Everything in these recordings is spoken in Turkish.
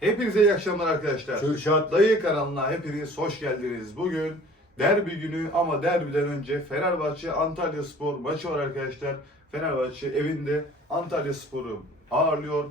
Hepinize iyi akşamlar arkadaşlar. Kürşat Dayı kanalına hepiniz hoş geldiniz. Bugün derbi günü ama derbiden önce Fenerbahçe Antalya Spor maçı var arkadaşlar. Fenerbahçe evinde Antalya Spor'u ağırlıyor.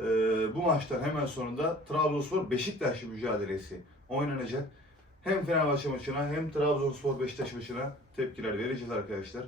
Ee, bu maçtan hemen sonunda Trabzonspor Beşiktaş mücadelesi oynanacak. Hem Fenerbahçe maçına hem Trabzonspor Beşiktaş maçına tepkiler vereceğiz arkadaşlar.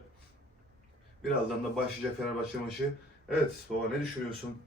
Birazdan da başlayacak Fenerbahçe maçı. Evet baba ne düşünüyorsun?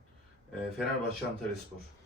Ee, Fenerbahçe Antalya Spor.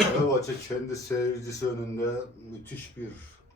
Fenerbahçe kendi seyircisi önünde müthiş bir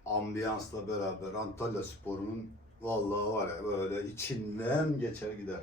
ambiyansla beraber Antalya Spor'un vallahi var ya böyle içinden geçer gider.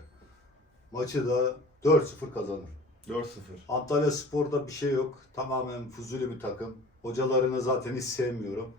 Maçı da 4-0 kazanır. 4-0. Antalya Spor'da bir şey yok. Tamamen fuzuli bir takım. Hocalarını zaten hiç sevmiyorum.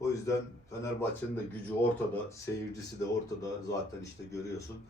O yüzden Fenerbahçe'nin de gücü ortada. Seyircisi de ortada. Zaten işte görüyorsun.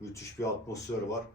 Müthiş bir atmosfer var.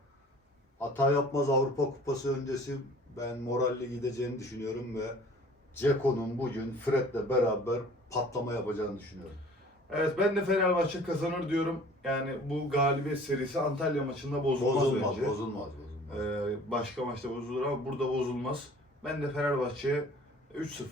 Hata yapmaz Avrupa Kupası öncesi ben moralli gideceğini düşünüyorum ve Ceko'nun bugün Fred'le beraber patlama yapacağını düşünüyorum. Evet ben de Fenerbahçe kazanır diyorum. Yani bu galibiyet serisi Antalya maçında bozulmaz, Bozulmaz, bence. bozulmaz, bozulmaz. Ee, başka maçta bozulur ama burada bozulmaz. Ben de Fenerbahçe'ye 3-0,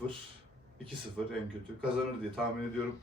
2-0 en kötü kazanır diye tahmin ediyorum.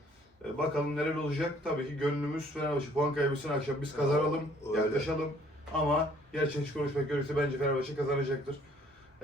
Ee, bakalım neler olacak. Tabii ki gönlümüz Fenerbahçe puan kaybetsin akşam biz kazanalım, Öyle. yaklaşalım. Ama gerçekçi konuşmak gerekirse bence Fenerbahçe kazanacaktır.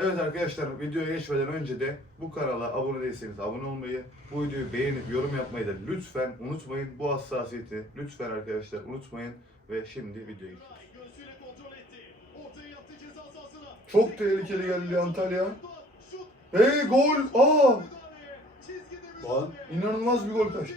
Evet arkadaşlar videoya geçmeden önce de bu kanala abone değilseniz abone olmayı, bu videoyu beğenip yorum yapmayı da lütfen unutmayın. Bu hassasiyeti lütfen arkadaşlar unutmayın ve şimdi videoya geçelim. Çok tehlikeli geldi Antalya. Hey gol! Aa! Lan. İnanılmaz bir gol kaçtı.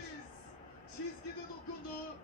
Çizgide dokundu.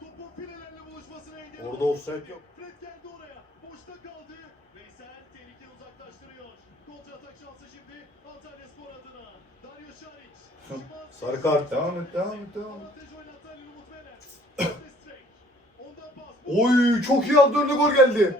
Topun filelerle buluşmasına engel Orada offside yok. Fred geldi oraya. Boşta kaldı. Sarı kart. Devam et, devam et, devam et. Oy çok iyi aldı önüne gol geldi.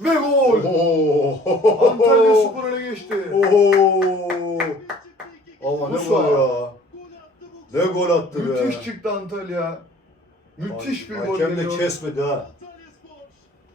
Ve gol! Oo. Antalya Spor öne geçti. Oo. Ama ne gol ya. Ne gol attı be. Müthiş çıktı Antalya. Müthiş bir gol Hakem de geliyor. kesmedi ha.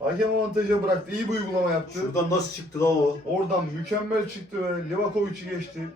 Hakem avantaja bıraktı. İyi bir uygulama yaptı. Şuradan nasıl çıktı lan o? Oradan mükemmel çıktı ve Livakovic'i geçti.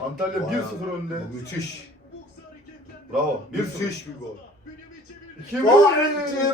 Antalya Vay 1-0 be. önde. Müthiş. Bravo. 1-0. Müthiş bir gol. 2 Gol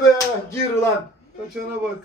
be. Gir lan. Kaçana bak.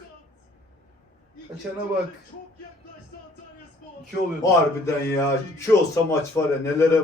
Kaçana bak. Çok yaklaştı Antalya Spor. 2 oluyor. Harbiden ya. İki olsa maç var ya nelere.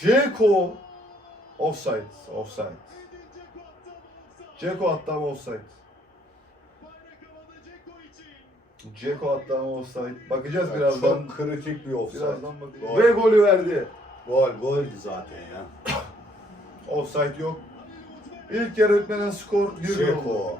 Ceko. Offside. Offside. Ceko attı ama offside. Bayrak havada Dzeko için. Ceko attı ama offside. Bakacağız Ya birazdan. Çok kritik bir offside. Birazdan bakacağız. Ve golü verdi. Gol goldü zaten ya. Offside yok. İlk yarı bitmeden skor 1 oldu. Ceko.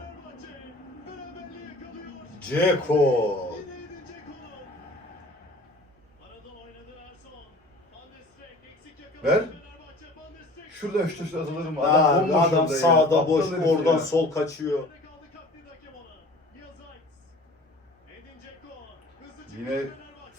Ceko. Ver. Şurada üç üste atılır mı? Ha, adam orada ya. sağda boş Aptal oradan ya. sol kaçıyor. Yine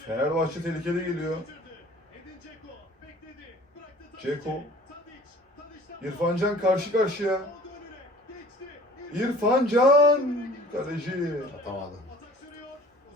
Fenerbahçe. Tehlikeli geliyor. Bitirdi. Edin Dzeko. Bekledi. Bıraktı Tadic'e. Dzeko. Tadic. Tadic'ten İrfan Can karşı karşıya. Aldı önüne. Geçti. İrfan Can. Kaleci. Atamadı.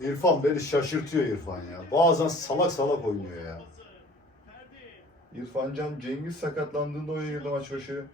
İrfan beni şaşırtıyor İrfan ya. Bazen salak salak oynuyor ya. İrfan Can Cengiz sakatlandığında oyuna girdi maç başı.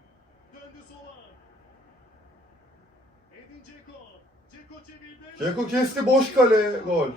Ceko kesti boş kale. Gol.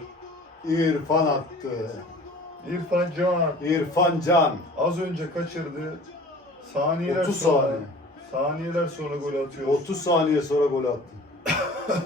İrfan attı. İrfan Can. İrfan Can. Az önce kaçırdı. Saniyeler 30 sonra. saniye. Saniyeler sonra gol atıyor. 30 saniye sonra gol attı.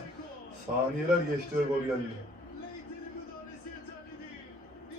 Saniyeler geçti ve gol geldi.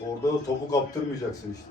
Orada da topu kaptırmayacaksın işte.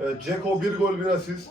Evet Ceko bir gol bir asist.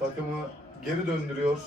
Takımı geri döndürüyor.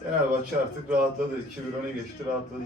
Fenerbahçe artık rahatladı. 2-1 öne geçti rahatladı.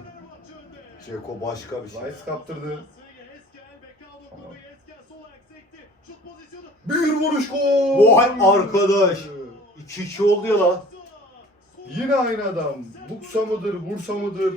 Ceko başka bir şey. Rice kaptırdı. Bir vuruş gol. Vay arkadaş. 2-2 oldu ya lan. Yine aynı adam. Buksa mıdır, Bursa mıdır?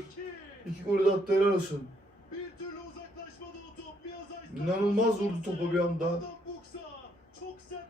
İki golü de attı helal olsun. İnanılmaz vurdu topu bir anda.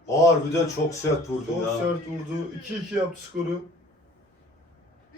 Harbiden çok sert vurdu Çok ya. sert vurdu. 2-2 yaptı skoru.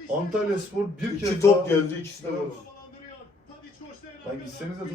Antalya Spor bir İki kez top daha- geldi ikisi de koştu Lan gitsenize topa.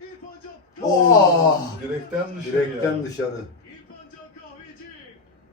İrfan Can. Oh! Direkten dışarı Direkten ya. dışarı. İrfan Can Kahveci.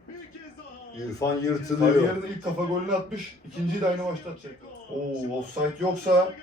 Bir kez daha. İrfan yırtılıyor. Kariyerinin ilk kafa golünü atmış. ikinciyi de aynı maçta atacak. Oo offside yoksa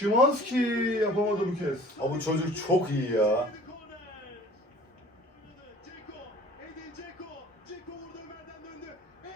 Şimanski yapamadı bu kez. Ama bu çocuk çok iyi ya.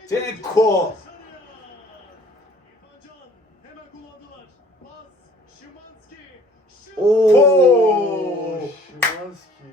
Ceko. Oo! Şimanski.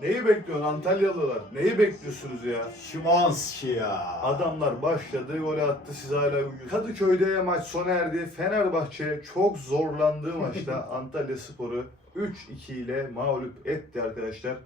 Neyi bekliyorsun Antalyalılar? Neyi bekliyorsunuz ya? Şimanski ya. Adamlar başladı, gol attı, siz hala uyuyorsunuz. Kadıköy'de maç sona erdi. Fenerbahçe çok zorlandığı maçta Antalya Spor'u 3-2 ile mağlup etti arkadaşlar.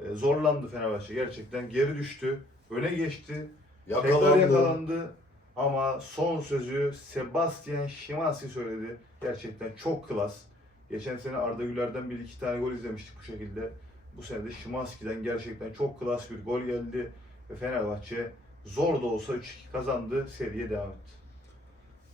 Ee, zorlandı Fenerbahçe gerçekten. Geri düştü, öne geçti. Tekrar Yakalandı. yakalandı. Ama son sözü Sebastian Szymanski söyledi. Gerçekten çok klas. Geçen sene Arda Güler'den bir iki tane gol izlemiştik bu şekilde. Bu sene de Szymanski'den gerçekten çok klas bir gol geldi. Ve Fenerbahçe zor da olsa 3-2 kazandı. Seriye devam etti.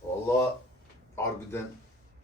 Valla harbiden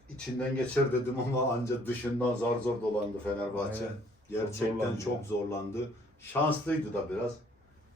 içinden geçer dedim ama ancak dışından zar zor dolandı Fenerbahçe. Aynen. Gerçekten zorlandı çok zorlandı. Şanslıydı da biraz.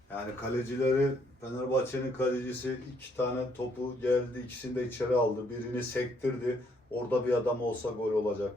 Yani kalecileri Fenerbahçe'nin kalecisi iki tane topu geldi, ikisini de içeri aldı. Birini sektirdi. Orada bir adam olsa gol olacak.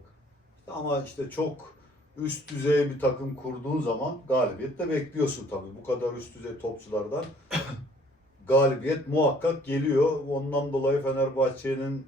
Ama işte çok üst düzey bir takım kurduğun zaman galibiyet de bekliyorsun tabii. Bu kadar üst düzey topçulardan galibiyet muhakkak geliyor. Ondan dolayı Fenerbahçe'nin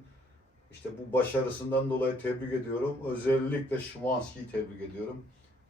işte bu başarısından dolayı tebrik ediyorum. Özellikle Şimanski'yi tebrik ediyorum.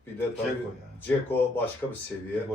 Bir de tabii Dzeko yani. Ceko başka bir seviye.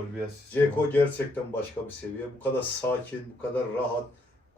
Ceko gerçekten başka bir seviye. Bu kadar sakin, bu kadar rahat,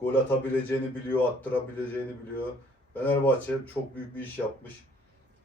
gol atabileceğini biliyor, attırabileceğini biliyor. Fenerbahçe çok büyük bir iş yapmış.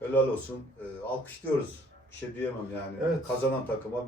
Helal olsun. Ee, alkışlıyoruz. Bir şey diyemem yani. Evet. Kazanan takıma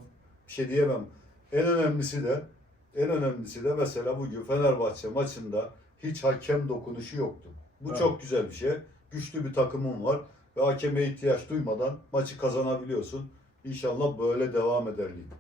bir şey diyemem. En önemlisi de en önemlisi de mesela bugün Fenerbahçe maçında hiç hakem dokunuşu yoktu. Bu Evet. çok güzel bir şey. Güçlü bir takımın var ve hakeme ihtiyaç duymadan maçı kazanabiliyorsun. İnşallah böyle devam eder lig.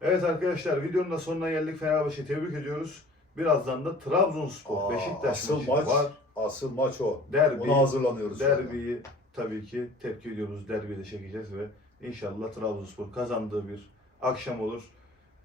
Evet arkadaşlar videonun da sonuna geldik. Fenerbahçe'yi tebrik ediyoruz. Birazdan da Trabzonspor, Aa, Beşiktaş asıl maçı maç, var. asıl maç o. Derbi. Ona hazırlanıyoruz. şu anda. Tabii ki tepki ediyoruz. Derbiyi de çekeceğiz ve inşallah Trabzonspor kazandığı bir akşam olur.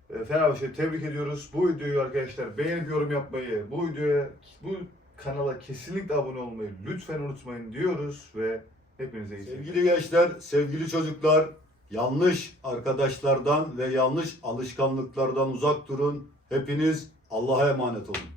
E, Fenerbahçe'yi tebrik ediyoruz. Bu videoyu arkadaşlar beğenip yorum yapmayı, bu videoya, bu kanala kesinlikle abone olmayı lütfen unutmayın diyoruz ve hepinize iyi. Sevgili gençler, sevgili çocuklar, yanlış arkadaşlardan ve yanlış alışkanlıklardan uzak durun. Hepiniz Allah'a emanet olun.